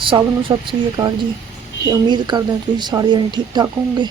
ਸਭ ਨੂੰ ਸਤਿ ਸ੍ਰੀ ਅਕਾਲ ਜੀ ਤੇ ਉਮੀਦ ਕਰਦਾ ਤੁਸੀਂ ਸਾਰੇ ਜਣੇ ਠੀਕ ਠਾਕ ਹੋਵੋਗੇ।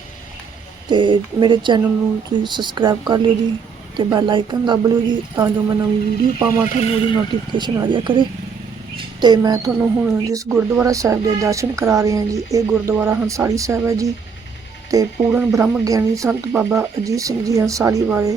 ਤੇ ਮੇਰੇ ਚੈਨਲ ਨੂੰ ਤੁਸੀਂ ਸਬਸਕ੍ਰਾਈਬ ਕਰ ਲਿਓ ਜੀ ਤੇ ਬੈਲ ਆਈਕਨ ਦਬ ਲਿਓ ਜੀ ਤਾਂ ਜੋ ਮੈਂ ਨਵੀਂ ਵੀਡੀਓ ਪਾਵਾਂ, ਤੁਹਾਨੂੰ ਉਹਦੀ ਨੋਟੀਫਿਕੇਸ਼ਨ ਆ ਜਾਇਆ ਕਰੇ। ਤੇ ਮੈਂ ਤੁਹਾਨੂੰ ਹੁਣ ਜਿਸ ਗੁਰਦੁਆਰਾ ਸਾਹਿਬ ਦੇ ਦਰਸ਼ਨ ਕਰਾ ਰਿਹਾ ਜੀ, ਇਹ ਗੁਰਦੁਆਰਾ ਹੰਸਾਲੀ ਸਾਹਿਬ ਹੈ ਜੀ। ਤੇ ਪੂਰਨ ਬ੍ਰਹਮ ਗਿਆਨੀ ਸੰਤ ਬਾਬਾ ਅਜੀਤ ਸਿੰਘ ਜੀ ਹੰਸਾਲੀ ਵਾਲੇ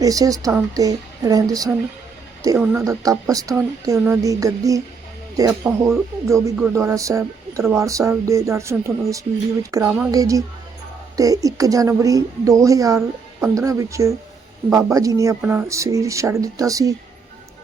ਇਸੇ ਸਥਾਨ ਤੇ ਰਹਿੰਦੇ ਸਨ। ਤੇ ਉਹਨਾਂ ਦਾ ਤਪ ਸਥਾਨ ਤੇ ਉਹਨਾਂ ਦੀ ਗੱਦੀ ਤੇ ਆਪਾਂ ਹੋਰ ਜੋ ਵੀ ਗੁਰਦੁਆਰਾ ਸਾਹਿਬ, ਦਰਬਾਰ ਸਾਹਿਬ ਦੇ ਦਰਸ਼ਨ ਤੁਹਾਨੂੰ ਇਸ ਵੀਡੀਓ ਵਿੱਚ ਕਰਾਵਾਂਗੇ ਜੀ। ਤੇ 1 ਜਨਵਰੀ 2015 ਵਿੱਚ ਬਾਬਾ ਜੀ ਨੇ ਆਪਣਾ ਸਰੀਰ ਛੱਡ ਦਿੱਤਾ ਸੀ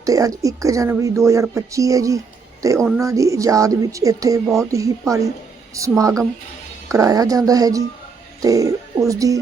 ਤੇ ਅੱਜ 1 ਜਨਵਰੀ 2025 ਹੈ ਜੀ ਤੇ ਉਹਨਾਂ ਦੀ ਯਾਦ ਵਿੱਚ ਇੱਥੇ ਬਹੁਤ ਹੀ ਭਾਰੀ ਸਮਾਗਮ ਕਰਾਇਆ ਜਾਂਦਾ ਹੈ ਜੀ ਤੇ ਉਸ ਦੀ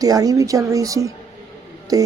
ਤਿਆਰੀ ਵੀ ਚੱਲ ਰਹੀ ਸੀ ਤੇ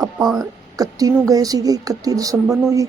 ਆਪਾਂ 31 ਨੂੰ ਗਏ ਸੀਗੇ 31 ਦਸੰਬਰ ਨੂੰ ਜੀ।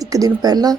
ਇੱਕ ਦਿਨ ਪਹਿਲਾਂ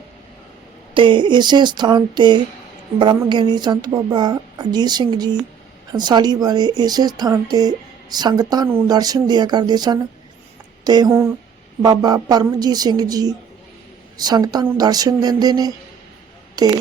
ਤੇ ਇਸੇ ਸਥਾਨ ਤੇ ਬ੍ਰਹਮ ਗਿਆਨੀ ਸੰਤ ਬਾਬਾ ਅਜੀਤ ਸਿੰਘ ਜੀ ਹੰਸਾਲੀ ਬਾਰੇ ਇਸੇ ਸਥਾਨ ਤੇ ਸੰਗਤਾਂ ਨੂੰ ਦਰਸ਼ਨ ਦਿਆ ਕਰਦੇ ਸਨ ਤੇ ਹੁਣ ਬਾਬਾ ਪਰਮਜੀਤ ਸਿੰਘ ਜੀ ਸੰਗਤਾਂ ਨੂੰ ਦਰਸ਼ਨ ਦਿੰਦੇ ਨੇ ਤੇ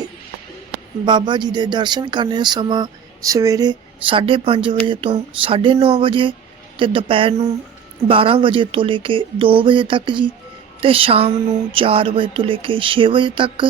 ਬਾਬਾ ਜੀ ਦੇ ਦਰਸ਼ਨ ਕਰਨ ਦਾ ਸਮਾਂ ਸਵੇਰੇ 5:30 ਵਜੇ ਤੋਂ 9:30 ਵਜੇ ਤੇ ਦੁਪਹਿਰ ਨੂੰ 12 ਵਜੇ ਤੋਂ ਲੈ ਕੇ 2 ਵਜੇ ਤੱਕ ਜੀ। ਤੇ ਸ਼ਾਮ ਨੂੰ 4 ਵਜੇ ਤੋਂ ਲੈ ਕੇ 6 ਵਜੇ ਤੱਕ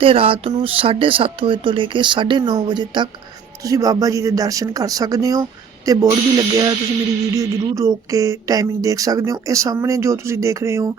ਤੇ ਰਾਤ ਨੂੰ 7:30 ਵਜੇ ਤੋਂ ਲੈ ਕੇ 9:30 ਵਜੇ ਤੱਕ ਤੁਸੀਂ ਬਾਬਾ ਜੀ ਦੇ ਦਰਸ਼ਨ ਕਰ ਸਕਦੇ ਹੋ ਤੇ ਬੋਰਡ ਵੀ ਲੱਗਿਆ ਹੋਇਆ, ਤੁਸੀਂ ਮੇਰੀ ਵੀਡੀਓ ਜਰੂਰ ਰੋਕ ਕੇ ਟਾਈਮਿੰਗ ਦੇਖ ਸਕਦੇ ਹੋ। ਇਹ ਸਾਹਮਣੇ ਜੋ ਤੁਸੀਂ ਦੇਖ ਰਹੇ ਹੋ,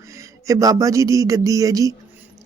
ਇਹ ਬਾਬਾ ਜੀ ਦੀ ਗੱਦੀ ਹੈ ਜੀ,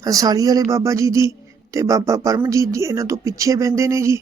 ਹੰਸਾਲੀ ਵਾਲੇ ਬਾਬਾ ਜੀ ਦੀ ਤੇ ਬਾਬਾ ਪਰਮਜੀਤ ਜੀ ਇਹਨਾਂ ਤੋਂ ਪਿੱਛੇ ਬਹਿੰਦੇ ਨੇ ਜੀ,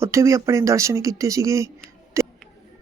ਉੱਥੇ ਵੀ ਆਪਣੇ ਦਰਸ਼ਨ ਕੀਤੇ ਸੀਗੇ ਤੇ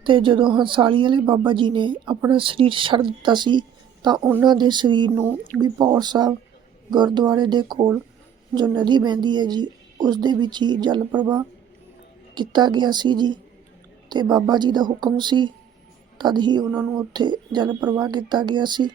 ਤੇ ਜਦੋਂ ਹੰਸਾਲੀ ਵਾਲੇ ਬਾਬਾ ਜੀ ਨੇ ਆਪਣਾ ਸਰੀਰ ਛੱਡ ਦਿੱਤਾ ਸੀ ਤਾਂ ਉਹਨਾਂ ਦੇ ਸਰੀਰ ਨੂੰ ਬਿਪੌਰ ਸਾਹਿਬ ਗੁਰਦੁਆਰੇ ਦੇ ਕੋਲ ਜੋ ਨਦੀ ਵਹਿੰਦੀ ਹੈ ਜੀ ਉਸ ਦੇ ਵਿੱਚ ਹੀ ਜਲ ਪ੍ਰਵਾਹ ਕੀਤਾ ਗਿਆ ਸੀ ਜੀ। ਤੇ ਬਾਬਾ ਜੀ ਦਾ ਹੁਕਮ ਸੀ, ਤਦ ਹੀ ਉਹਨਾਂ ਨੂੰ ਉੱਥੇ ਜਲ ਪ੍ਰਵਾਹ ਕੀਤਾ ਗਿਆ ਸੀ।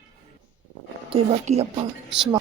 ਤੇ ਬਾਕੀ ਆਪਾਂ ਸਮਾ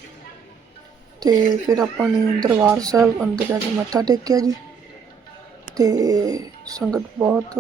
ਤੇ ਫਿਰ ਆਪਾਂ ਨੇ ਦਰਬਾਰ ਸਾਹਿਬ ਅੰਦਰ ਜਾ ਕੇ ਮੱਥਾ ਟੇਕਿਆ ਜੀ। ਤੇ ਸੰਗਤ ਬਹੁਤ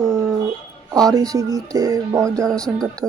ਆ ਰਹੀ ਸੀਗੀ ਤੇ ਬਹੁਤ ਜ਼ਿਆਦਾ ਸੰਗਤ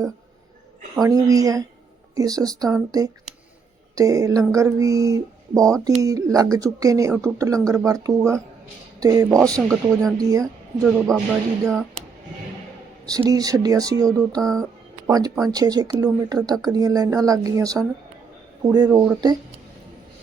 ਆਣੀ ਵੀ ਹੈ। ਇਸ ਸਥਾਨ ਤੇ ਤੇ ਲੰਗਰ ਵੀ ਬਹੁਤ ਹੀ ਲੱਗ ਚੁੱਕੇ ਨੇ ਅਟੁੱਟ ਲੰਗਰ ਵਰਤੂਗਾ ਤੇ ਬਹੁਤ ਸੰਗਤ ਹੋ ਜਾਂਦੀ ਹੈ। ਜਦੋਂ ਬਾਬਾ ਜੀ ਦਾ ਸਰੀਰ ਛੱਡਿਆ ਸੀ ਉਦੋਂ ਤਾਂ 5 5 6 6 ਕਿਲੋਮੀਟਰ ਤੱਕ ਦੀਆਂ ਲਾਈਨਾਂ ਲੱਗ ਗਈਆਂ ਸਨ ਪੂਰੇ ਰੋਡ ਤੇ।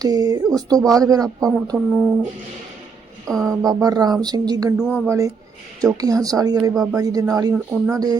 ਤੇ ਉਸ ਤੋਂ ਬਾਅਦ ਫਿਰ ਆਪਾਂ ਹੁਣ ਤੁਹਾਨੂੰ ਬਾਬਾ ਰਾਮ ਸਿੰਘ ਜੀ ਗੰਡੂਆਂ ਵਾਲੇ ਜੋ ਕਿ ਹੰਸਾਲੀ ਵਾਲੇ ਬਾਬਾ ਜੀ ਦੇ ਨਾਲ ਹੀ ਉਹਨਾਂ ਦੇ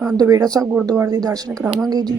ਅ, ਦਵੇੜਾ ਸਾਹਿਬ ਗੁਰਦੁਆਰੇ ਦੇ ਦਰਸ਼ਨ ਕਰਾਵਾਂਗੇ ਜੀ।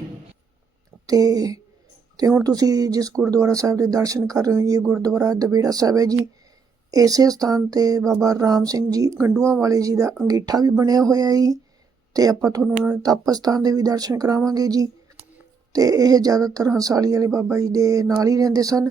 ਤੇ ਤੇ ਹੁਣ ਤੁਸੀਂ ਜਿਸ ਗੁਰਦੁਆਰਾ ਸਾਹਿਬ ਦੇ ਦਰਸ਼ਨ ਕਰ ਰਹੇ ਹੋ ਜੀ ਇਹ ਗੁਰਦੁਆਰਾ ਦਬੇੜਾ ਸਾਹਿਬ ਹੈ ਜੀ। ਇਸੇ ਸਥਾਨ ਤੇ ਬਾਬਾ ਰਾਮ ਸਿੰਘ ਜੀ ਗੰਡੂਆਂ ਵਾਲੇ ਜੀ ਦਾ ਅੰਗੀਠਾ ਵੀ ਬਣਿਆ ਹੋਇਆ ਹੈ ਜੀ, ਤੇ ਆਪਾਂ ਤੁਹਾਨੂੰ ਉਹਨਾਂ ਦੇ ਤਪ ਸਥਾਨ ਦੇ ਵੀ ਦਰਸ਼ਨ ਕਰਾਵਾਂਗੇ ਜੀ। ਤੇ ਇਹ ਜ਼ਿਆਦਾਤਰ ਹੰਸਾਲੀ ਵਾਲੇ ਬਾਬਾ ਜੀ ਦੇ ਨਾਲ ਹੀ ਰਹਿੰਦੇ ਸਨ।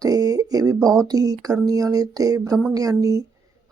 ਤੇ ਇਹ ਵੀ ਬਹੁਤ ਹੀ ਕਰਨੀ ਵਾਲੇ ਤੇ ਬ੍ਰਹਮ ਗਿਆਨੀ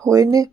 ਹੋਏ ਨੇ,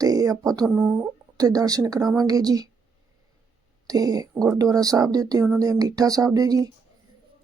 ਤੇ ਆਪਾਂ ਤੁਹਾਨੂੰ ਉੱਥੇ ਦਰਸ਼ਨ ਕਰਾਵਾਂਗੇ ਜੀ। ਤੇ ਗੁਰਦੁਆਰਾ ਸਾਹਿਬ ਦੇ ਤੇ ਉਹਨਾਂ ਦੇ ਅੰਗੀਠਾ ਸਾਹਿਬ ਦੇ ਜੀ।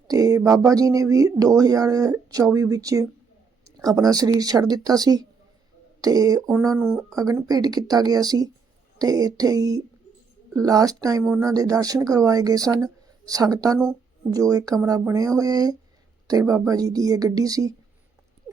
ਤੇ ਬਾਬਾ ਜੀ ਨੇ ਵੀ 2024 ਵਿੱਚ ਆਪਣਾ ਸਰੀਰ ਛੱਡ ਦਿੱਤਾ ਸੀ ਤੇ ਉਹਨਾਂ ਨੂੰ ਅਗਨ ਭੇਟ ਕੀਤਾ ਗਿਆ ਸੀ ਤੇ ਇੱਥੇ ਹੀ ਲਾਸਟ ਟਾਈਮ ਉਹਨਾਂ ਦੇ ਦਰਸ਼ਨ ਕਰਵਾਏ ਗਏ ਸਨ ਸੰਗਤਾਂ ਨੂੰ, ਜੋ ਇੱਕ ਕਮਰਾ ਬਣਿਆ ਹੋਇਆ ਹੈ ਤੇ ਬਾਬਾ ਜੀ ਦੀ ਇਹ ਗੱਡੀ ਸੀ।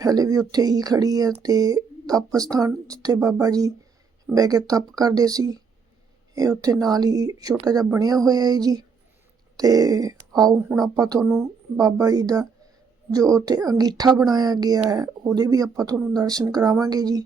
ਹਲੇ ਵੀ ਉੱਥੇ ਹੀ ਖੜੀ ਹੈ ਤੇ ਤਪ ਸਥਾਨ ਜਿੱਥੇ ਬਾਬਾ ਜੀ ਬਹਿ ਕੇ ਤਪ ਕਰਦੇ ਸੀ। ਇਹ ਉੱਥੇ ਨਾਲ ਹੀ ਛੋਟਾ ਜਿਹਾ ਬਣਿਆ ਹੋਇਆ ਹੈ ਜੀ। ਤੇ ਆਓ ਹੁਣ ਆਪਾਂ ਤੁਹਾਨੂੰ ਬਾਬਾ ਜੀ ਦਾ ਜੋ ਉੱਥੇ ਅੰਗੀਠਾ ਬਣਾਇਆ ਗਿਆ ਹੈ, ਉਹਦੇ ਵੀ ਆਪਾਂ ਤੁਹਾਨੂੰ ਦਰਸ਼ਨ ਕਰਾਵਾਂਗੇ ਜੀ।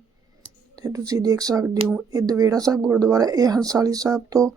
ਤੇ ਤੁਸੀਂ ਦੇਖ ਸਕਦੇ ਹੋ, ਇਹ ਦਵੇੜਾ ਸਾਹਿਬ ਗੁਰਦੁਆਰਾ ਇਹ ਹੰਸਾਲੀ ਸਾਹਿਬ ਤੋਂ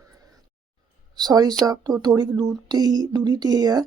ਸਾਲੀ ਸਾਹਿਬ ਤੋਂ ਥੋੜੀ ਦੂਰ ਤੇ ਹੀ, ਦੂਰੀ ਤੇ ਹੈ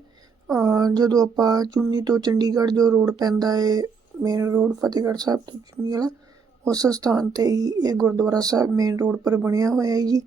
ਜਦੋਂ ਆਪਾਂ ਚੁੰਨੀ ਤੋਂ ਚੰਡੀਗੜ੍ਹ ਜੋ ਰੋਡ ਪੈਂਦਾ ਹੈ ਮੇਨ ਰੋਡ ਫਤਿਹਗੜ੍ਹ ਸਾਹਿਬ ਤੋਂ ਚੁੰਨੀ ਵਾਲਾ, ਉਸ ਸਥਾਨ ਤੇ ਹੀ ਇਹ ਗੁਰਦੁਆਰਾ ਸਾਹਿਬ ਮੇਨ ਰੋਡ ਪਰ ਬਣਿਆ ਹੋਇਆ ਹੈ ਜੀ।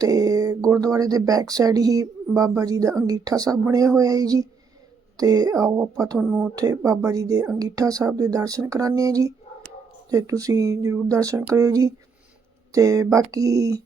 ਤੇ ਗੁਰਦੁਆਰੇ ਦੇ ਬੈਕ ਸਾਈਡ ਹੀ ਬਾਬਾ ਜੀ ਦਾ ਅੰਗੀਠਾ ਸਾਹਿਬ ਬਣਿਆ ਹੋਇਆ ਹੈ ਜੀ। ਤੇ ਆਓ ਆਪਾਂ ਤੁਹਾਨੂੰ ਉੱਥੇ ਬਾਬਾ ਜੀ ਦੇ ਅੰਗੀਠਾ ਸਾਹਿਬ ਦੇ ਦਰਸ਼ਨ ਕਰਾਣੇ ਆ ਜੀ। ਤੇ ਤੁਸੀਂ ਜਰੂਰ ਦਰਸ਼ਨ ਕਰਿਓ ਜੀ। ਤੇ ਬਾਕੀ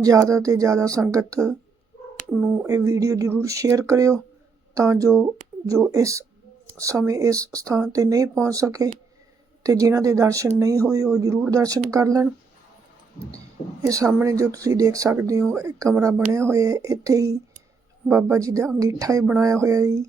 ਜ਼ਿਆਦਾ ਤੇ ਜ਼ਿਆਦਾ ਸੰਗਤ ਨੂੰ ਇਹ ਵੀਡੀਓ ਜਰੂਰ ਸ਼ੇਅਰ ਕਰਿਓ ਤਾਂ ਜੋ ਜੋ ਇਸ ਸਮੇਂ ਇਸ ਸਥਾਨ ਤੇ ਨਹੀਂ ਪਹੁੰਚ ਸਕੇ ਤੇ ਜਿਨ੍ਹਾਂ ਦੇ ਦਰਸ਼ਨ ਨਹੀਂ ਹੋਏ ਉਹ ਜਰੂਰ ਦਰਸ਼ਨ ਕਰ ਲੈਣ। ਇਹ ਸਾਹਮਣੇ ਜੋ ਤੁਸੀਂ ਦੇਖ ਸਕਦੇ ਹੋ, ਇਹ ਕਮਰਾ ਬਣਿਆ ਹੋਇਆ ਹੈ। ਇੱਥੇ ਹੀ ਬਾਬਾ ਜੀ ਦਾ ਅੰਗੀਠਾ ਹੀ ਬਣਾਇਆ ਹੋਇਆ ਜੀ।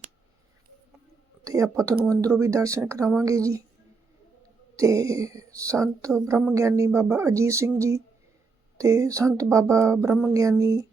ਤੇ ਆਪਾਂ ਤੁਹਾਨੂੰ ਅੰਦਰੋਂ ਵੀ ਦਰਸ਼ਨ ਕਰਾਵਾਂਗੇ ਜੀ। ਤੇ ਸੰਤ ਬ੍ਰਹਮ ਗਿਆਨੀ ਬਾਬਾ ਅਜੀਤ ਸਿੰਘ ਜੀ ਤੇ ਸੰਤ ਬਾਬਾ ਬ੍ਰਹਮ ਗਿਆਨੀ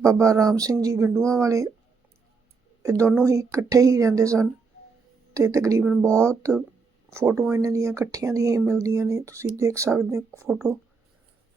ਬਾਬਾ ਰਾਮ ਸਿੰਘ ਜੀ ਗੰਡੂਆਂ ਵਾਲੇ, ਇਹ ਦੋਨੋਂ ਹੀ ਇਕੱਠੇ ਹੀ ਰਹਿੰਦੇ ਸਨ। ਤੇ ਤਕਰੀਬਨ ਬਹੁਤ ਫੋਟੋਆਂ ਇਹਨਾਂ ਦੀਆਂ ਇਕੱਠੀਆਂ ਦੀਆਂ ਹੀ ਮਿਲਦੀਆਂ ਨੇ। ਤੁਸੀਂ ਦੇਖ ਸਕਦੇ ਹੋ ਫੋਟੋ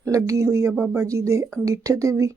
ਲੱਗੀ ਹੋਈ ਹੈ ਬਾਬਾ ਜੀ ਦੇ ਅੰਗੀਠੇ ਤੇ ਵੀ।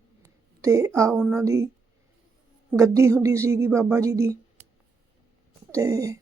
ਤੇ ਆ ਉਹਨਾਂ ਦੀ ਗੱਦੀ ਹੁੰਦੀ ਸੀਗੀ ਬਾਬਾ ਜੀ ਦੀ। ਤੇ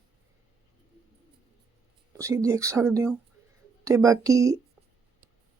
ਤੁਸੀਂ ਦੇਖ ਸਕਦੇ ਹੋ। ਤੇ ਬਾਕੀ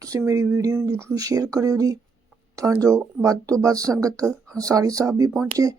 ਤੁਸੀਂ ਮੇਰੀ ਵੀਡੀਓ ਨੂੰ ਜਰੂਰ ਸ਼ੇਅਰ ਕਰਿਓ ਜੀ, ਤਾਂ ਜੋ ਵੱਧ ਤੋਂ ਵੱਧ ਸੰਗਤ ਹੰਸਾਰੀ ਸਾਹਿਬ ਵੀ ਪਹੁੰਚੇ।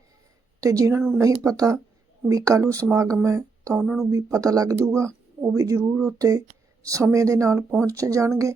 ਤੇ ਜਿਨ੍ਹਾਂ ਨੂੰ ਨਹੀਂ ਪਤਾ ਵੀ ਕੱਲ੍ਹ ਨੂੰ ਸਮਾਗਮ ਹੈ, ਤਾਂ ਉਹਨਾਂ ਨੂੰ ਵੀ ਪਤਾ ਲੱਗ ਜਾਊਗਾ। ਉਹ ਵੀ ਜ਼ਰੂਰ ਉੱਤੇ ਸਮੇਂ ਦੇ ਨਾਲ ਪਹੁੰਚ ਜਾਣਗੇ।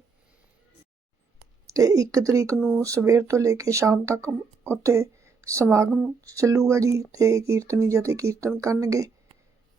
ਤੇ 1 ਤਰੀਕ ਨੂੰ ਸਵੇਰ ਤੋਂ ਲੈ ਕੇ ਸ਼ਾਮ ਤੱਕ ਉੱਤੇ ਸਮਾਗਮ ਚੱਲੂਗਾ ਜੀ, ਤੇ ਕੀਰਤਨੀ ਜਥੇ ਕੀਰਤਨ ਕਰਨਗੇ,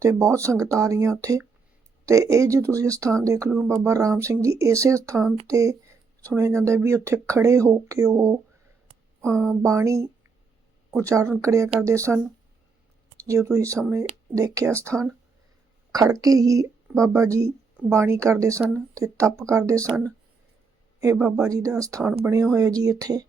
ਤੇ ਬਹੁਤ ਸੰਗਤ ਆ ਰਹੀਆਂ ਉੱਥੇ। ਤੇ ਇਹ ਜੋ ਤੁਸੀਂ ਸਥਾਨ ਦੇਖ ਲਓ ਬਾਬਾ ਰਾਮ ਸਿੰਘ ਜੀ, ਇਸੇ ਸਥਾਨ ਤੇ ਸੁਣਿਆ ਜਾਂਦਾ ਵੀ ਉੱਥੇ ਖੜੇ ਹੋ ਕੇ ਉਹ ਬਾਣੀ ਉਚਾਰਨ ਕਰਿਆ ਕਰਦੇ ਸਨ। ਜੇ ਤੁਸੀਂ ਸਾਹਮਣੇ ਦੇਖਿਆ ਸਥਾਨ ਖੜ ਕੇ ਹੀ ਬਾਬਾ ਜੀ ਬਾਣੀ ਕਰਦੇ ਸਨ ਤੇ ਤਪ ਕਰਦੇ ਸਨ। ਇਹ ਬਾਬਾ ਜੀ ਦਾ ਸਥਾਨ ਬਣਿਆ ਹੋਇਆ ਜੀ ਇੱਥੇ।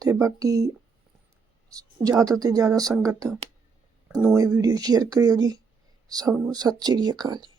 ਤੇ ਬਾਕੀ ਜ਼ਿਆਦਾ ਤੇ ਜ਼ਿਆਦਾ ਸੰਗਤ ਨੂੰ ਇਹ ਵੀਡੀਓ ਸ਼ੇਅਰ ਕਰਿਓ ਜੀ। ਸਭ ਨੂੰ ਸਤਿ ਸ਼੍ਰੀ ਅਕਾਲ ਜੀ।